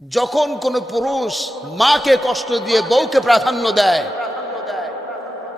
যখন কোনো পুরুষ মাকে কষ্ট দিয়ে বউকে প্রাধান্য দেয়,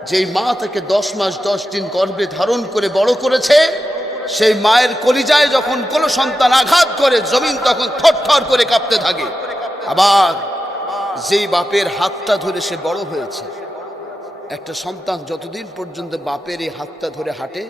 যেই মা তাকে দশ মাস, দশ দিন গর্ভে ধারণ করে বড় করেছে, সেই মায়ের কলিজায় যখন কোনো সন্তান আঘাত করে, জমিন তখন থরথর করে কাঁপতে থাকে। আবার যেই বাপের হাতটা ধরে সে বড় হয়েছে, একটা সন্তান যতদিন পর্যন্ত বাপের এই হাতটা ধরে হাঁটে,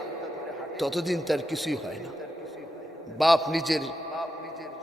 ততদিন তার কিছুই হয় না। বাপ নিজের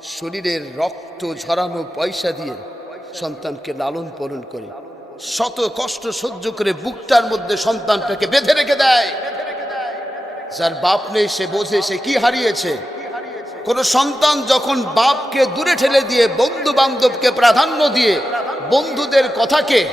শরীরের রক্ত ঝরানো পয়সা দিয়ে সন্তানকে লালন পালন করে। শত কষ্ট সহ্য করে বুকটার মধ্যে সন্তানটাকে বেঁধে রেখে দেয়। যার বাপ নেই, সে বোঝে, সে কি হারিয়েছে। কোন সন্তান যখন বাপকে দূরে ঠেলে দিয়ে বন্ধু বান্ধবকে প্রাধান্য দিয়ে, বন্ধুদের কথাকে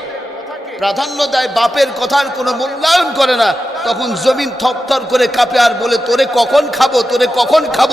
প্রাধান্য দেয়, বাপের কথার কোনো মূল্যায়ন করে না, তখন জমিন থরথর করে কাঁপে আর বলে, তোরে কখন খাব? তোরে কখন খাব?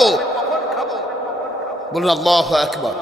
বলুন, আল্লাহ একবার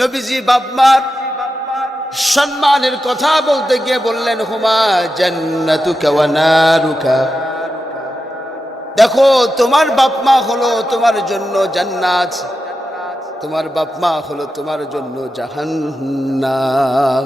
নবীজি বাপমার সম্মানের কথা বলতে গিয়ে বললেন, হুমা জান্নাতুকা দেখো, তোমার বাপমা হলো তোমার জন্য জান্নাত, তোমার বাপমা হলো তোমার জন্য জাহান্নাম।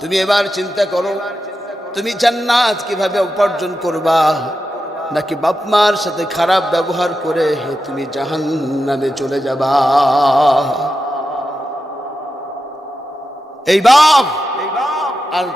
তুমি এবার চিন্তা করো, তুমি জান্নাত কীভাবে উপার্জন করবা? নাকি বাপ মার সাথে খারাপ ব্যবহার করে হে তুমি জাহান্নামে চলে যাবা? এই বাপ, আর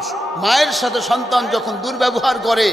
মায়ের সাথে সন্তান যখন দুর্ব্যবহার করে,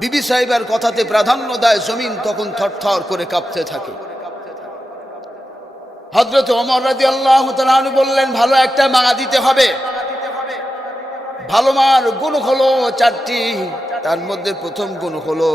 বিবি সাহেবের কথাতে প্রাধান্য দেয় জমিন, তখন থরথর করে কাঁপতে থাকে। হজরত অমর রাজি আল্লাহ বললেন, ভালো একটা মা দিতে হবে। ভালো মার গুণ হলো চারটি। তার মধ্যে প্রথম গুণ হলো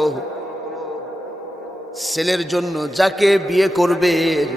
ছেলের জন্য যাকে বিয়ে করবেন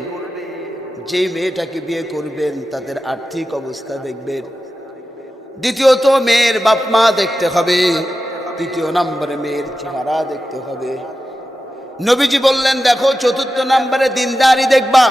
যে মেয়েটাকে বিয়ে করবেন, তাদের আর্থিক অবস্থা দেখবেন। দ্বিতীয়ত, মেয়ের বাপ মা দেখতে হবে। তৃতীয় নম্বরে, মেয়ের চেহারা দেখতে হবে। নবীজি বললেন, দেখো, চতুর্থ নম্বরে দিনদারি দেখবা।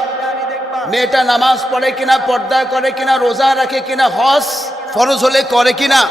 মেয়েটা নামাজ পড়ে কিনা, পর্দা করে কিনা, রোজা রাখে কিনা হস ফরজ হলে করে কিনা?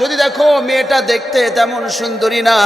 যদি দেখো মেয়েটা দেখতে তেমন সুন্দরী না,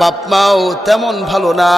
বাপ মাও তেমন ভালো না,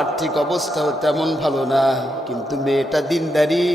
আর্থিক অবস্থাও তেমন ভালো না, কিন্তু মেয়েটা দিনদারি।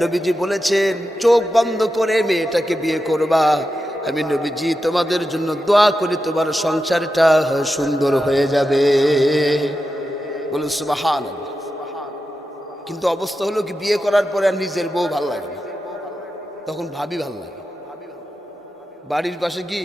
নবীজি বলেছেন, চোখ বন্ধ করে মেয়েটাকে বিয়ে করবা। আমি নবীজি, তোমাদের জন্য দোয়া করি, তোমার সংসারটা সুন্দর হয়ে যাবে। বলুন সুবাহান কিন্তু অবস্থা হলো কি, বিয়ে করার পরে আর নিজের বউ ভালো লাগে না। তখন ভাবি ভালো লাগে। বাড়ির পাশে কি?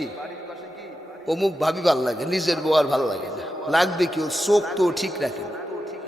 অমুক ভাবি ভালো লাগে, নিজের বউ আর ভালো লাগে না। লাগবে কি, ওর চোখ তো ঠিক রাখে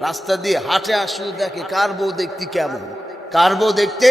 রাস্তা দিয়ে হাটে আসলে দেখে কার বউ দেখতে কেমন। কার বউ দেখতে?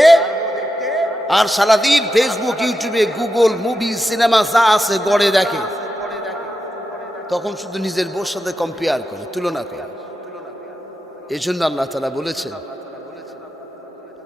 আর সারাদিন ফেসবুক ইউটিউবে গুগল মুভি সিনেমা যা আছে গড়ে দেখে। তখন শুধু নিজের বউর সাথে কম্পেয়ার করে, তুলনা করে। এই জন্য আল্লাহ তালা বলেছেন,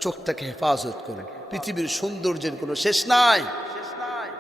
চোখটাকে হেফাজত করে পৃথিবীর সৌন্দর্যের কোনো শেষ নাই।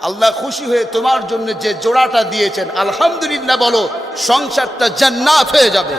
আল্লাহ খুশি হয়ে তোমার জন্য যে জোড়াটা দিয়েছেন, আলহামদুলিল্লাহ বলো, সংসারটা জান্নাত হয়ে যাবে।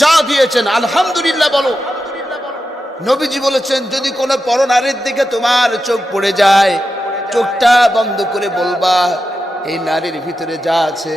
যা দিয়েছেন, আলহামদুলিল্লাহ বলো। নবীজি বলেছেন, যদি কোনো পরনারীর দিকে তোমার চোখ পড়ে যায়, চোখটা বন্ধ করে বলবা, এই নারীর ভিতরে যা আছে,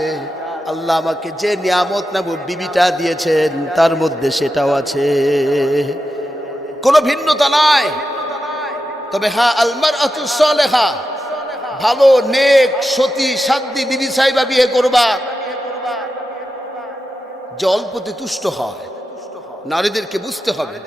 আল্লাহ আমাকে যে নিয়ামত না বিবিটা দিয়েছেন, তার মধ্যে সেটাও আছে। কোনো ভিন্নতা নাই। তবে হ্যাঁ আলমার আতুসলেহা ভালো, নেক, সতী সাদ্দি বিবি সাহেবা বিয়ে করবা। যে অল্পতে তুষ্ট হয়, নারীদেরকে বুঝতে হবে,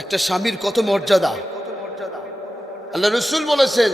একটা স্বামীর কত মর্যাদা। আল্লাহ রসুল বলেছেন,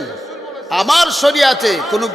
আমার শরিয়াতে কোনো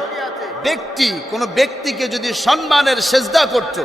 ব্যক্তি, কোনো ব্যক্তিকে যদি সম্মানের সেজদা করত,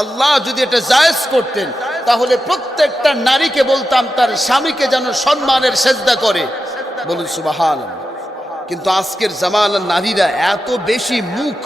আল্লাহ যদি এটা জায়েজ করতেন তাহলে প্রত্যেকটা নারীকে বলতাম, তার স্বামীকে যেন সম্মানের সেজদা করে। বলুন সুবাহান কিন্তু আজকের জামানার নারীরা এত বেশি মুখ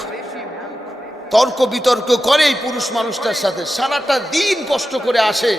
তর্ক বিতর্ক করে এই পুরুষ মানুষটার সাথে। সারাটা দিন কষ্ট করে আসে।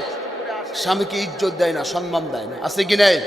স্বামীকে ইজ্জত দেয় না, সম্মান দেয় না। আছে কি নেই?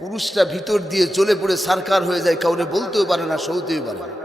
পুরুষটা ভিতর দিয়ে চলে পড়ে সারকার হয়ে যায়, কাউরে বলতেও পারে না সৌতেও পারে না।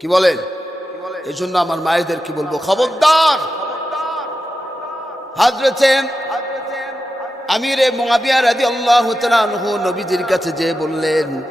কি বলেন? এই জন্য আমার মায়েদের কি বলব? খবরদার! হাজরতে আমিরে কাছে যে বললেন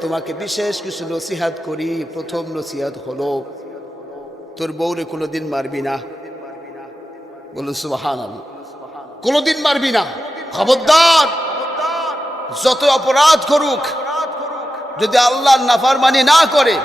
তোমাকে বিশেষ কিছু করি। প্রথম নসিহাত হলো, তোর বউরে কোনোদিন মারবি না। বলুন কোনোদিন মারবি না। খবরদার! যত অপরাধ করুক যদি আল্লাহর নাফারমানি না করে,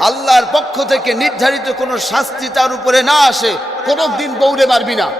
আল্লাহর পক্ষ থেকে নির্ধারিত কোনো শাস্তি তার উপরে না আসে কোনো দিন বৌরে মারবি না।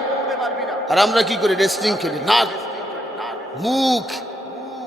আর আমরা কি করি? রেস্টিং খেলি। নাক, মুখ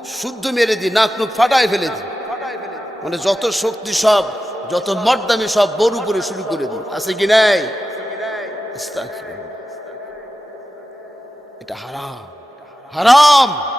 শুদ্ধ মেরে দিই, নাক মুখ ফাটায় ফেলে দিই। মানে যত শক্তি সব, যত মর্দামি সব বড় উপরে শুরু করে দিই। আছে কি নাই? এটা হারাম। হারাম।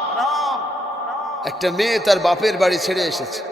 একটা মেয়ে তার বাপের বাড়ি ছেড়ে এসেছে।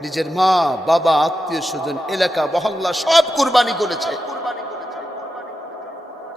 নিজের মা, বাবা, আত্মীয় স্বজন, এলাকা, মহল্লা সব কুরবানি করেছে।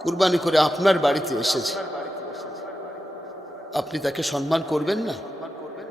কুরবানি করে আপনার বাড়িতে এসেছে। আপনি তাকে সম্মান করবেন না?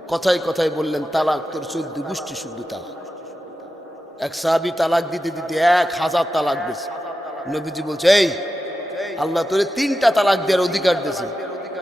কথায় কথায় বললেন, তালাক, তোর চোদ্দ গোষ্ঠী শুদ্ধ তালাক। এক সাহাবি তালাক দিতে দিতে এক হাজার তালাক দিয়েছে। নবীজি বলছে, এই, আল্লাহ তোরে তিনটা তালাক দেওয়ার অধিকার দিয়েছে।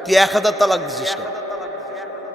তুই এক হাজার তালাক দিছিস কেন?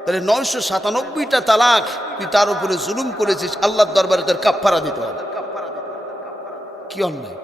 তাহলে নয়শো সাতানব্বইটা তালাক তুই তার উপরে জুলুম করেছিস, আল্লাহর দরবারে তোর কাপ্পারা দিতে হবে। কি অন্যায়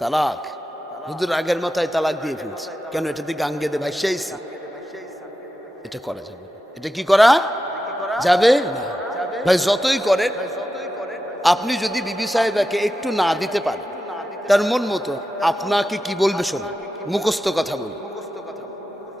তালাক? হুজুর আগের মাথায় তালাক দিয়ে ফেলছে। কেন এটা দিয়ে গাঙ্গে দে ভাইসাইছে এটা করা যাবে এটা কি করা যাবে না। ভাই, যতই করেন, আপনি যদি বিবি সাহেবাকে একটু না দিতে পারেন, তার মন মতো আপনাকে কি বলবে শোনো, মুখস্থ কথা বলবে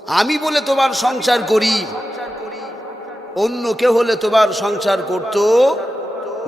আমি বলে তোমার সংসার করি। অন্য কেউ হলে তোমার সংসার করতো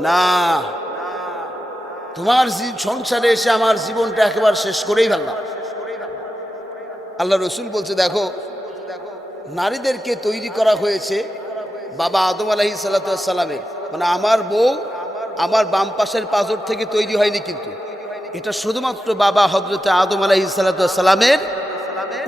না। তোমার সংসারে এসে আমার জীবনটা একেবারে শেষ করেই ফেললাম। আল্লাহ রসুল বলছে, দেখো, নারীদেরকে তৈরি করা হয়েছে বাবা আদম আলাহি সাল্লামের মানে আমার বউ আমার বাম পাশের পাজর থেকে তৈরি হয়নি কিন্তু। এটা শুধুমাত্র বাবা হজরত আদম আলাহি সাল্লামের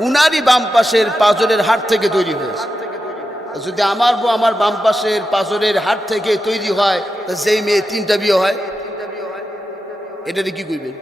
উনারই বাম পাশের পাজরের হাট থেকে তৈরি হয়েছে। যদি আমার বউ আমার বাম পাশের পাজরের হাট থেকে তৈরি হয় যেই মেয়ে তিনটা বিয়ে হয়, এটা কি কইবেন?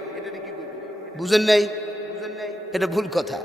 বুঝেন নাই? এটা ভুল কথা।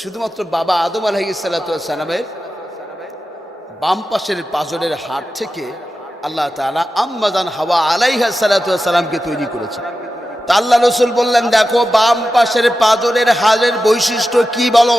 শুধুমাত্র বাবা আদম আলহিসালামের বাম পাশের পাজরের হাট থেকে আল্লাহ তালা আম্মাজান হাওয়া আলাইহা সালাতামকে তৈরি করেছে আল্লাহ রসুল বললেন, দেখো, বাম পাশের পাজরের হাড়ের বৈশিষ্ট্য কি বলো?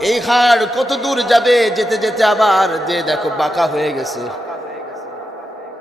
এই হাড় কত দূর যাবে যেতে যেতে আবার যে দেখো বাঁকা হয়ে গেছে।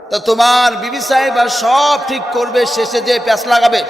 তা তোমার বিবি সাহেব আর সব ঠিক করবে, শেষে যে প্যাঁচ লাগাবে।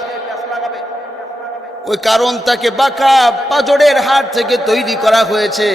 ওই কারণ তাকে বাঁকা পাজরের হাড় থেকে তৈরি করা হয়েছে,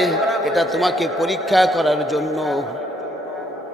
এটা তোমাকে পরীক্ষা করার জন্য।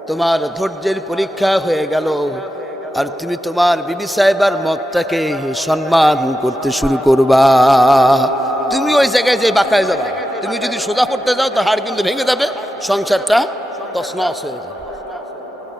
তোমার ধৈর্যের পরীক্ষা হয়ে গেল। আর তুমি তোমার বিবি সাহেবার মতটাকে সম্মান করতে শুরু করবা। তুমি ওই জায়গায় যে বাঁকায় যাবে। তুমি যদি সোজা করতে যাও, তো হাড় কিন্তু ভেঙে যাবে, সংসারটা তসনস হয়ে যাবে।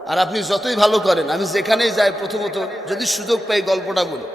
আর আপনি যতই ভালো করেন, আমি যেখানেই যাই, প্রথমত যদি সুযোগ পাই গল্পটা বলি।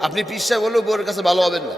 আপনি পিসা বলেও বউর কাছে ভালো হবেন না।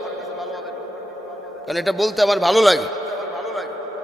কারণ এটা বলতে আমার ভালো লাগে।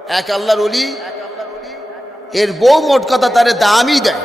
এক আল্লাহর অলি এর বউ মোট কথা তারে দামই দেয়।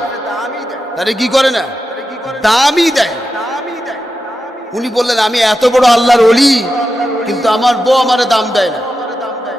তারে কি করে না? দামই দেয়। উনি বললেন, আমি এত বড় আল্লাহর অলি কিন্তু আমার বউ আমারে দাম দেয় না।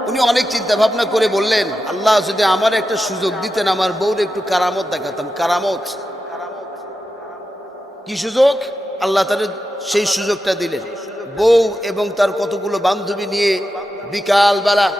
উনি অনেক চিন্তা ভাবনা করে বললেন, আল্লাহ যদি আমার একটা সুযোগ দিতেন, আমার বউর একটু কারামত দেখাতাম। কারামত। কি সুযোগ? আল্লাহ তার সেই সুযোগটা দিলেন। বউ এবং তার কতগুলো বান্ধবী নিয়ে বিকালবেলা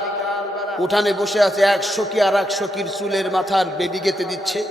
উঠানে বসে আছে, এক সখী আর এক সখীর চুলের মাথার বেদি গেতে দিচ্ছে।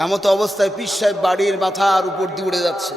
এমত অবস্থায় পীর সাহেব বাড়ির মাথার উপর দিয়ে উড়ে যাচ্ছে।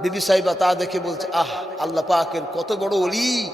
বিবি সাহেবা তা দেখে বলছে, আহ, আল্লাহ পাকের কত বড় অলি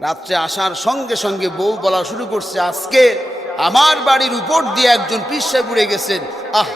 রাত্রে আসার সঙ্গে সঙ্গে বউ বলা শুরু করছে, আজকে আমার বাড়ির উপর দিয়ে একজন পীর সাহেব উড়ে গেছেন। আহ,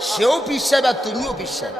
সেও পীর সাহেব আর তুমিও পীর সাহেব।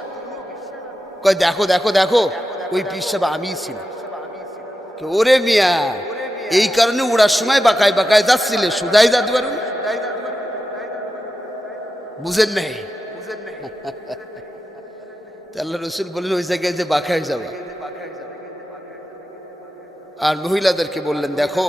কয়, দেখো দেখো দেখো, ওই পীর সাহেব আমিই ছিলাম। ওরে মিয়া, এই কারণে উড়ার সময় বাঁকায় বাঁকায় যাচ্ছিলে, সুদাই যেতে পারো? বুঝেন নাই? আল্লাহ রসুল বলেন ওই জায়গায় যে বাঁকায় যাবা। আর মহিলাদেরকে বললেন দেখো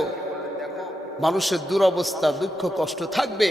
মানুষের দুরবস্থা দুঃখ কষ্ট থাকবে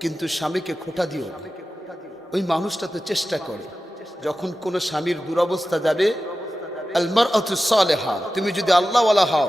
কিন্তু স্বামীকে খোটা দিও ওই মানুষটা তো চেষ্টা করে। যখন কোনো স্বামীর দুরবস্থা যাবে আলমার তুমি যদি আল্লাহওয়ালা হও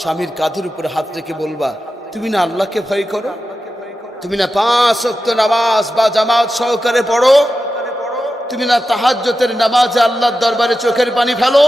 স্বামীর কাঁধের উপরে হাত রেখে বলবা তুমি না আল্লাহকে ভয় করো? তুমি না পাঁচ অক্ত নামাজ বা জামাত সহকারে পড়ো। তুমি না তাহাজ্জতের নামাজে আল্লাহর দরবারে চোখের পানি ফেলো।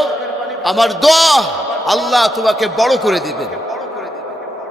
আমার দোয়া আল্লাহ তোমাকে বড় করে দিবেন।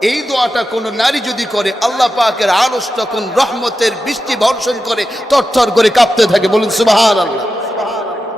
এই দোয়াটা কোন নারী যদি করে, আল্লাহ পাকের আরস তখন রহমতের বৃষ্টি বর্ষণ করে তরতর করে কাঁপতে থাকে। বলুন সুবাহান আল্লাহ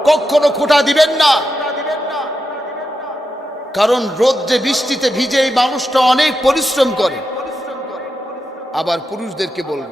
কখনো খোটা দিবেন না। কারণ রোদ্রে বৃষ্টিতে ভিজে এই মানুষটা অনেক পরিশ্রম করে। আবার পুরুষদেরকে বলব,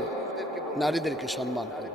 নারীদেরকে সম্মান করে।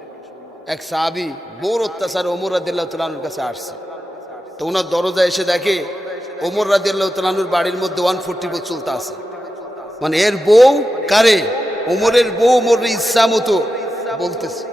এক সাহাবি বোর অত্যাচার ওমর রাদিল্লাহ কাছে আসছে। তো ওনার দরজা এসে দেখে ওমর রাদিল্লাহ তালানুর বাড়ির মধ্যে ওয়ান ফোরটি বোধ চলতে আছে। মানে এর বউ কারে? ওমরের বউ ওমরের ইচ্ছা মতো বলতেছে।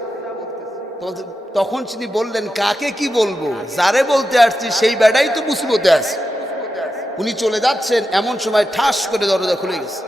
তখন তিনি বললেন, কাকে কি বলব? যারে বলতে আসছি, সেই বেড়াই তো মুসিবতে আছে। উনি চলে যাচ্ছেন, এমন সময় ঠাস করে দরজা খুলে গেছে।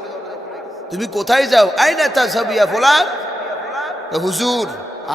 তুমি কোথায় যাও? আই না তা সাবিয়া ফোলা হুজুর,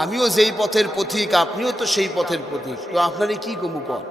আমিও যেই পথের পথিক, আপনিও তো সেই পথের পথিক। তো আপনারই কি কমু কর?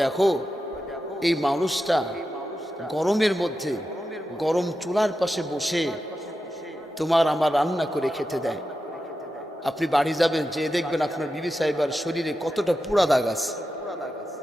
দেখো, এই মানুষটা গরমের মধ্যে গরম চুলার পাশে বসে তোমার আমার রান্না করে খেতে দেয়। আপনি বাড়ি যাবেন, যে দেখবেন আপনার বিবি সাহেবার শরীরে কতটা পুরা দাগ আছে।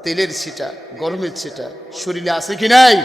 তেলের ছিটা, গরমের ছিটা, শরীরে আছে কি নাই?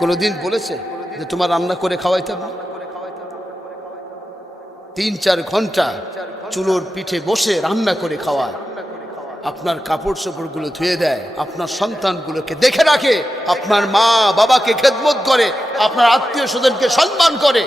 কোনোদিন বলেছে? যে তোমার রান্না করে খাওয়াইতে হবে। তিন চার ঘণ্টা চুলোর পিঠে বসে রান্না করে খাওয়ায়। আপনার কাপড় চোপড়গুলো ধুয়ে দেয়, আপনার সন্তানগুলোকে দেখে রাখে, আপনার মা বাবাকে খেদমত করে, আপনার আত্মীয় স্বজনকে সম্মান করে।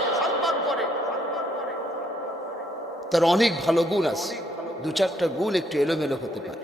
তার অনেক ভালো গুণ আছে। দু চারটা গুণ একটু এলোমেলো হতে পারে।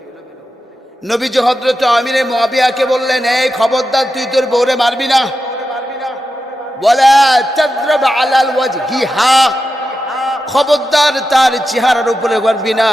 নবীজি হজরত আমিরে মোয়াবিয়াকে বললেন, এই খবরদার, তুই তোর বৌরে মারবি না। খবরদার তার চেহারার উপরে করবি না,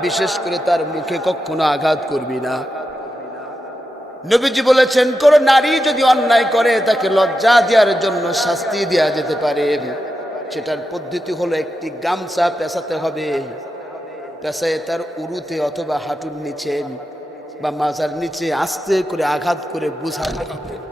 বিশেষ করে তার মুখে কখনো আঘাত করবি না। নবীজি বলেছেন, কোন নারী যদি অন্যায় করে, তাকে লজ্জা দেওয়ার জন্য শাস্তি দেওয়া যেতে পারে। সেটার পদ্ধতি হলো, একটি গামছা পেঁচাতে হবে। পেঁচায় তার উরুতে অথবা হাঁটুর নিচে বা মাজার নিচে আস্তে করে আঘাত করে বুঝাতে হবে।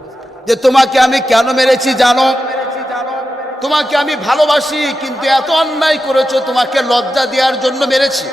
যে তোমাকে আমি কেন মেরেছি জানো? তোমাকে আমি ভালোবাসি, কিন্তু এত অন্যায় করেছ, তোমাকে লজ্জা দেওয়ার জন্য মেরেছি।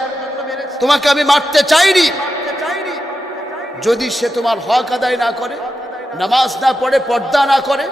তোমাকে আমি মারতে চাইনি। যদি সে তোমার হক আদায় না করে, নামাজ না পড়ে, পর্দা না করে,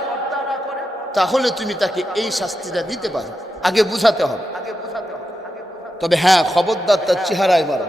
তাহলে তুমি তাকে এই শাস্তিটা দিতে পারো। আগে বুঝাতে হবে। তবে হ্যাঁ খবরদার তার চেহারায় মারা।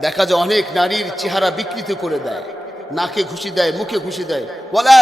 দেখা যায় অনেক নারীর চেহারা বিকৃত করে দেয়। নাকে ঘুষি দেয়, মুখে ঘুষি দেয়। বলা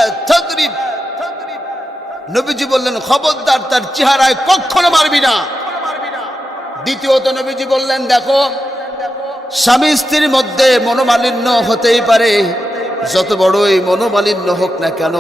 নবীজি বললেন, খবরদার, তার চেহারায় কখনো মারবি না। দ্বিতীয়ত নবীজি বললেন, দেখো, স্বামী স্ত্রীর মধ্যে মনোমালিন্য হতেই পারে। যত বড়ই মনোমালিন্য হোক না কেন,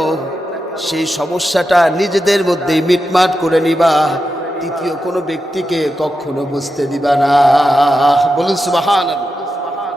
সেই সমস্যাটা নিজেদের মধ্যেই মিটমাট করে নিবা। তৃতীয় কোনো ব্যক্তিকে কখনো বুঝতে দিবা না। বলুন সুবাহান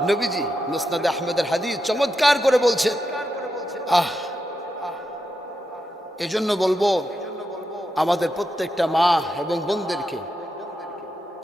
নবীজি মুসনাদ আহমেদের হাদিস চমৎকার করে বলছেন। আহ, এজন্য বলব, আমাদের প্রত্যেকটা মা এবং বোনদেরকে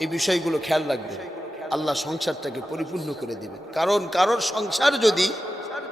এই বিষয়গুলো খেয়াল রাখবে আল্লাহ সংসারটাকে পরিপূর্ণ করে দিবেন। কারণ কারোর সংসার যদি,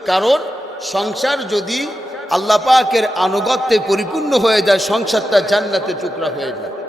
কারোর সংসার যদি আল্লাহ পাকের আনুগত্যে পরিপূর্ণ হয়ে যায়, সংসারটা জান্নাতে টুকরা হয়ে যায়।